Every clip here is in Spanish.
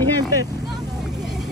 mi gente.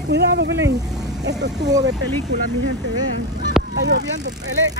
Cuidado, Belén. Esto estuvo de película, mi gente, vean. Está lloviendo.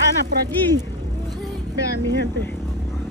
Ana, por aquí. Vean, mi gente.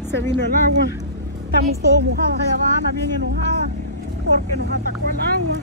Se vino el agua. Estamos todos mojados. Allá va Ana bien enojada porque nos atacó el agua.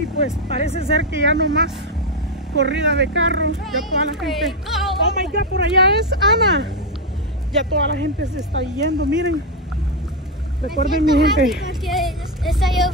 Y pues parece ser que ya no más corrida de carro. Ya toda la gente. Oh my god, por allá es Ana. Ya toda la gente se está yendo, miren. Recuerden, mi gente. Está.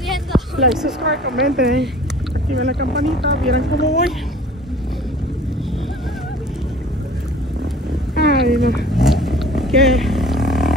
Like, subscribe, comenten, activen la campanita, vieran cómo voy. Ay, no. Qué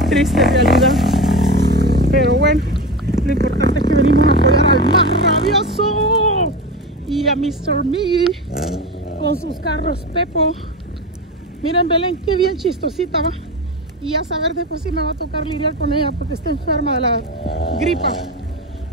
triste realidad. Pero bueno, lo importante es que venimos a apoyar al más rabioso y a Mr. Me con sus carros Pepo. Miren, Belén, qué bien chistosita va. Y ya saber después si me va a tocar lidiar con ella porque está enferma de la gripa.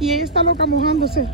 Y ella está loca mojándose.